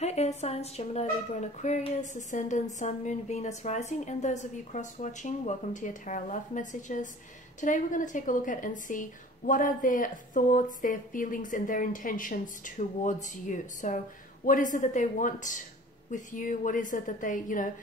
Hi air signs, Gemini, Libra and Aquarius, Ascendant, Sun, Moon, Venus, Rising, and those of you cross-watching, welcome to your Tarot Love Messages. Today we're going to take a look at and see what are their thoughts, their feelings, and their intentions towards you. So what is it that they want with you? What is it that they, you know,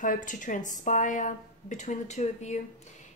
hope to transpire between the two of you?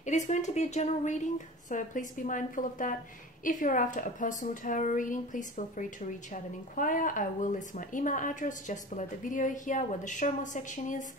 It is going to be a general reading, so please be mindful of that. If you're after a personal tarot reading, please feel free to reach out and inquire. I will list my email address just below the video here where the show more section is.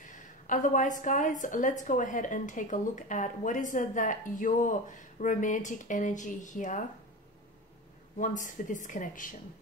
Otherwise, guys, let's go ahead and take a look at what is it that your romantic energy here wants for this connection.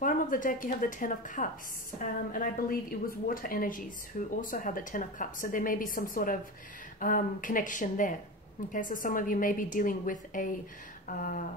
bottom the deck you have the ten of cups um, and i believe it was water energies who also have the ten of cups so there may be some sort of um, connection there. Okay so some of you may be dealing with a uh,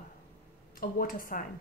a water sign.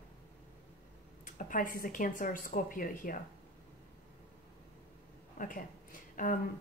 A pisces a cancer a scorpio here. Okay um,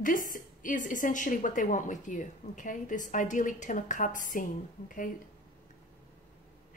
this is essentially what they want with you okay? This idyllic ten of cups scene okay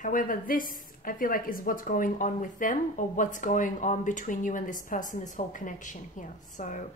however this I feel like is what's going on with them or what's going on between you and this person, this whole connection here. So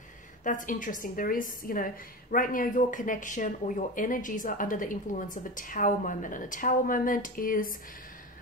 that's interesting. There is, you know, right now your connection or your energies are under the influence of a tower moment. And a tower moment is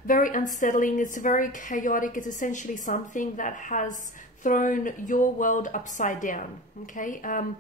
very unsettling. It's very chaotic. It's essentially something that has thrown your world upside down. Okay. Um,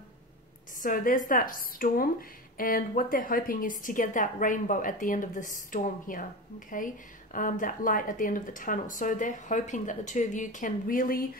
so there's that storm and what they're hoping is to get that rainbow at the end of the storm here. Okay um, that light at the end of the tunnel. So they're hoping that the two of you can really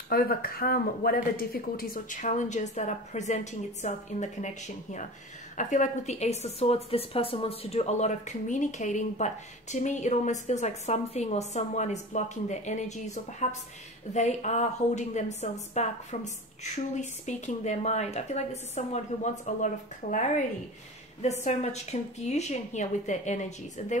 overcome whatever difficulties or challenges that are presenting itself in the connection here. I feel like with the Ace of Swords, this person wants to do a lot of communicating, but to me, it almost feels like something or someone is blocking their energies, or perhaps they are holding themselves back from truly speaking their mind. I feel like this is someone who wants a lot of clarity there's so much confusion here with their energies and they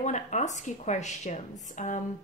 want to ask you questions um,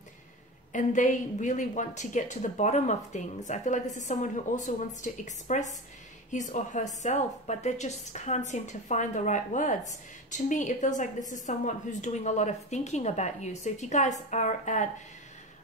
and they really want to get to the bottom of things. I feel like this is someone who also wants to express his or herself, but they just can't seem to find the right words. To me, it feels like this is someone who's doing a lot of thinking about you. So if you guys are at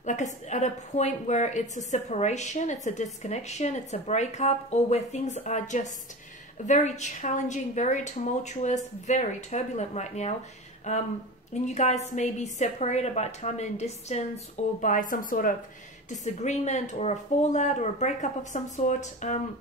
like a, at a point where it's a separation, it's a disconnection, it's a breakup, or where things are just very challenging, very tumultuous, very turbulent right now. Um, and you guys may be separated by time and distance or by some sort of disagreement or a fallout or a breakup of some sort. Um,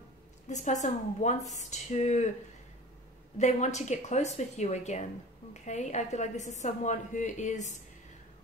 this person wants to, they want to get close with you again. Okay, I feel like this is someone who is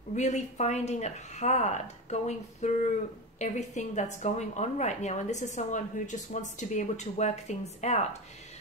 really finding it hard going through everything that's going on right now. And this is someone who just wants to be able to work things out.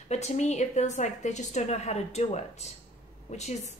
But to me, it feels like they just don't know how to do it, which is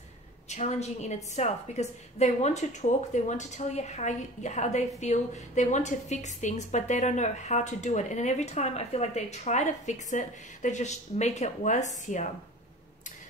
challenging in itself because they want to talk, they want to tell you how you, how they feel, they want to fix things, but they don't know how to do it. And every time I feel like they try to fix it, they just make it worse here.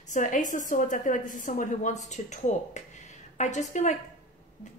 So Ace of Swords, I feel like this is someone who wants to talk. I just feel like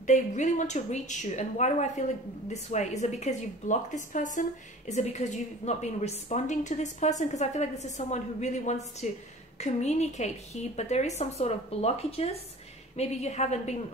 they really want to reach you. And why do I feel it this way? Is it because you blocked this person? Is it because you've not been responding to this person? Because I feel like this is someone who really wants to communicate here, but there is some sort of blockages. Maybe you haven't been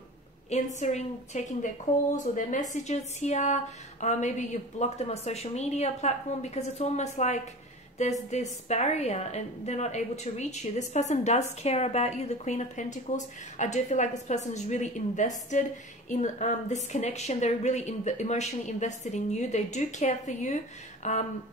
answering, taking their calls or their messages here. Uh, maybe you blocked them on social media platform because it's almost like there's this barrier and they're not able to reach you. This person does care about you, the Queen of Pentacles. I do feel like this person is really invested in um, this connection. They're really in emotionally invested in you. They do care for you. Um,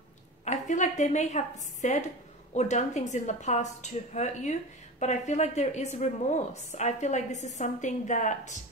I feel like they may have said or done things in the past to hurt you, but I feel like there is remorse. I feel like this is something that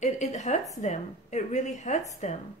it, it hurts them. It really hurts them.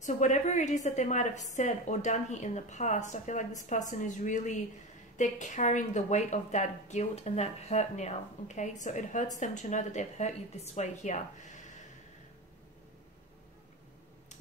So whatever it is that they might have said or done here in the past, I feel like this person is really, they're carrying the weight of that guilt and that hurt now. Okay, so it hurts them to know that they've hurt you this way here.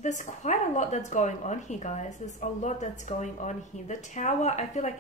There's quite a lot that's going on here, guys. There's a lot that's going on here. The tower, I feel like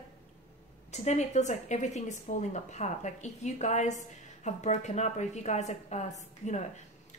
to them it feels like everything is falling apart. Like if you guys have broken up or if you guys are, uh, you know,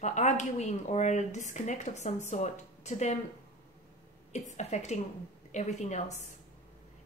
are arguing or a disconnect of some sort, to them it's affecting everything else.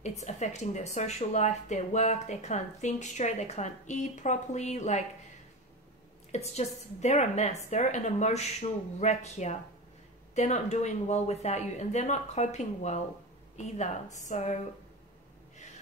It's affecting their social life, their work, they can't think straight, they can't eat properly. Like, it's just, they're a mess. They're an emotional wreck here. They're not doing well without you, and they're not coping well either. So,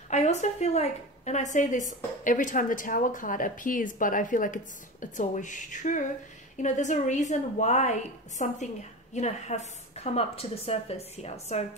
I also feel like, and I say this every time the Tower card appears, but I feel like it's it's always true. You know, there's a reason why something you know has come up to the surface here. So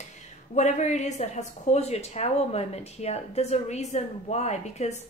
whatever it is that has caused your tower moment here, there's a reason why. Because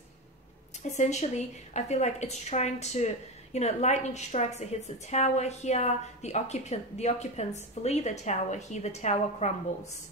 essentially, I feel like it's trying to, you know, lightning strikes, it hits the tower here, the occupant, the occupants flee the tower here, the tower crumbles.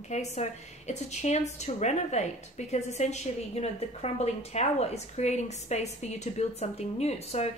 Okay, so it's a chance to renovate because essentially, you know, the crumbling tower is creating space for you to build something new. So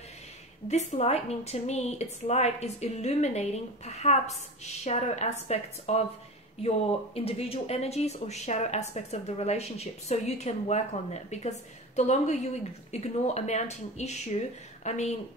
this lightning to me its light is illuminating perhaps shadow aspects of your individual energies or shadow aspects of the relationship so you can work on that because the longer you ignore a mounting issue i mean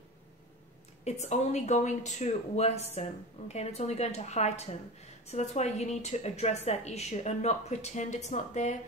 it's only going to worsen okay and it's only going to heighten. So that's why you need to address that issue and not pretend it's not there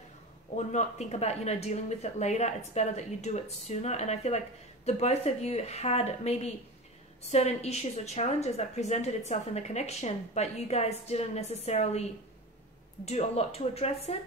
or not think about you know dealing with it later. It's better that you do it sooner. And i feel like the both of you had maybe certain issues or challenges that presented itself in the connection, but you guys didn't necessarily do a lot to address it.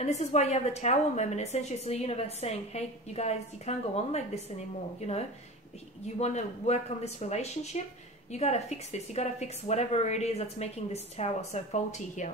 And this is why you have the tower moment. Essentially, it's the universe saying, hey, you guys, you can't go on like this anymore. You know, you want to work on this relationship. You got to fix this. You got to fix whatever it is that's making this tower so faulty here.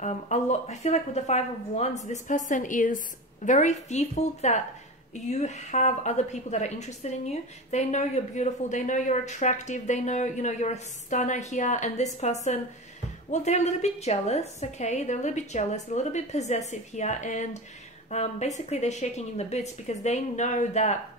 Um, a lot, I feel like with the Five of Wands, this person is very fearful that you have other people that are interested in you. They know you're beautiful. They know you're attractive. They know, you know, you're a stunner here. And this person, well, they're a little bit jealous, okay? They're a little bit jealous, a little bit possessive here. And um, basically they're shaking in the boots because they know that,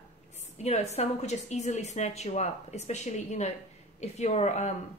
you know, someone could just easily snatch you up, especially, you know, if you're, um,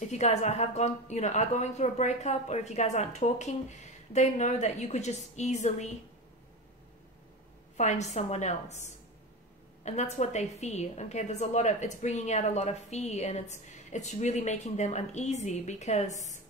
if you guys are, have gone, you know, are going through a breakup or if you guys aren't talking, they know that you could just easily find someone else and that's what they fear okay? There's a lot of it's bringing out a lot of fear and it's it's really making them uneasy because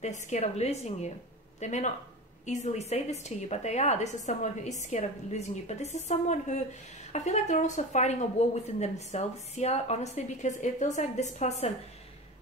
they're scared of losing you. They may not easily say this to you but they are. This is someone who is scared of losing you. But this is someone who i feel like they're also fighting a war within themselves here honestly because it feels like this person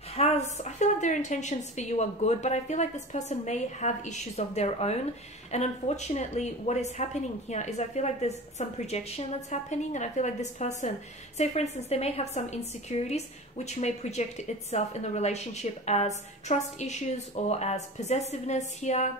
has I feel like their intentions for you are good, but I feel like this person may have issues of their own. And unfortunately, what is happening here is I feel like there's some projection that's happening, and I feel like this person, say for instance, they may have some insecurities which may project itself in the relationship as trust issues or as possessiveness here,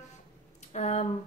um,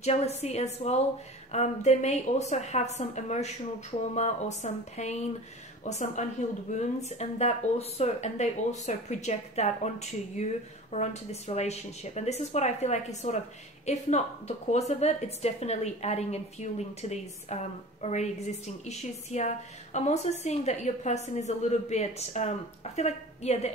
jealousy as well. Um, they may also have some emotional trauma or some pain or some unhealed wounds and that also and they also project that onto you or onto this relationship and this is what i feel like is sort of if not the cause of it it's definitely adding and fueling to these um, already existing issues here i'm also seeing that your person is a little bit um, i feel like yeah the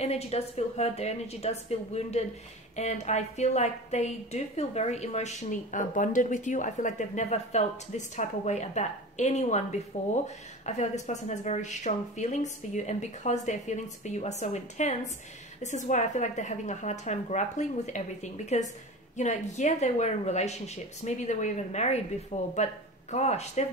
energy does feel hurt their energy does feel wounded and I feel like they do feel very emotionally uh, bonded with you. I feel like they've never felt this type of way about anyone before. I feel like this person has very strong feelings for you, and because their feelings for you are so intense, this is why I feel like they're having a hard time grappling with everything. Because, you know, yeah, they were in relationships, maybe they were even married before, but gosh, they've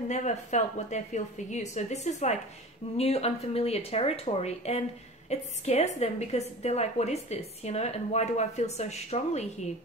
never felt what they feel for you. So this is like new, unfamiliar territory, and it scares them because they're like, what is this, you know, and why do I feel so strongly here?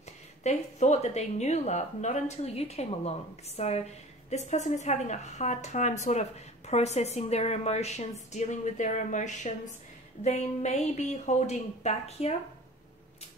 They thought that they knew love, not until you came along. So this person is having a hard time sort of processing their emotions, dealing with their emotions. They may be holding back here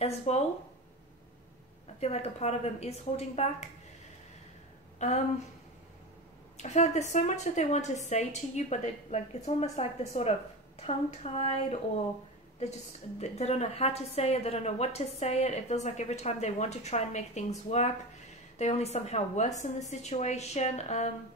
as well. I feel like a part of them is holding back. Um, I feel like there's so much that they want to say to you, but it, like it's almost like they're sort of tongue-tied or they just they don't know how to say it they don't know what to say it it feels like every time they want to try and make things work they only somehow worsen the situation. Um,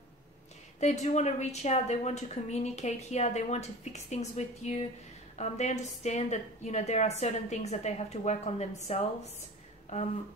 they do want to reach out, they want to communicate here, they want to fix things with you. Um, they understand that you know there are certain things that they have to work on themselves. Um,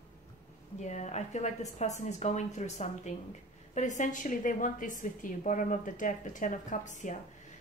yeah, I feel like this person is going through something, but essentially they want this with you. Bottom of the deck, the Ten of Cups here.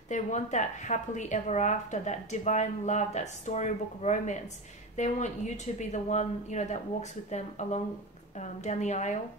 They want that happily ever after, that divine love, that storybook romance. They want you to be the one you know that walks with them along um, down the aisle.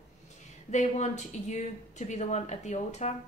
They want you to be the one at the altar.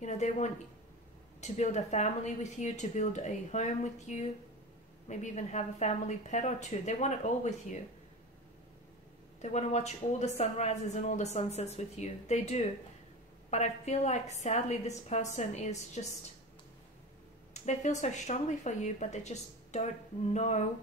You know, they want to build a family with you, to build a home with you, maybe even have a family pet or two. They want it all with you. They want to watch all the sunrises and all the sunsets with you. They do. But I feel like sadly this person is just they feel so strongly for you, but they just don't know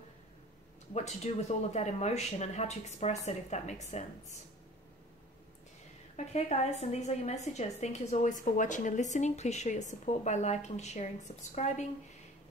what to do with all of that emotion and how to express it if that makes sense. Okay, guys, and these are your messages. Thank you as always for watching and listening. Please show your support by liking, sharing, subscribing.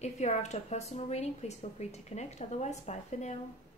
If you're after a personal reading, please feel free to connect. Otherwise, bye for now.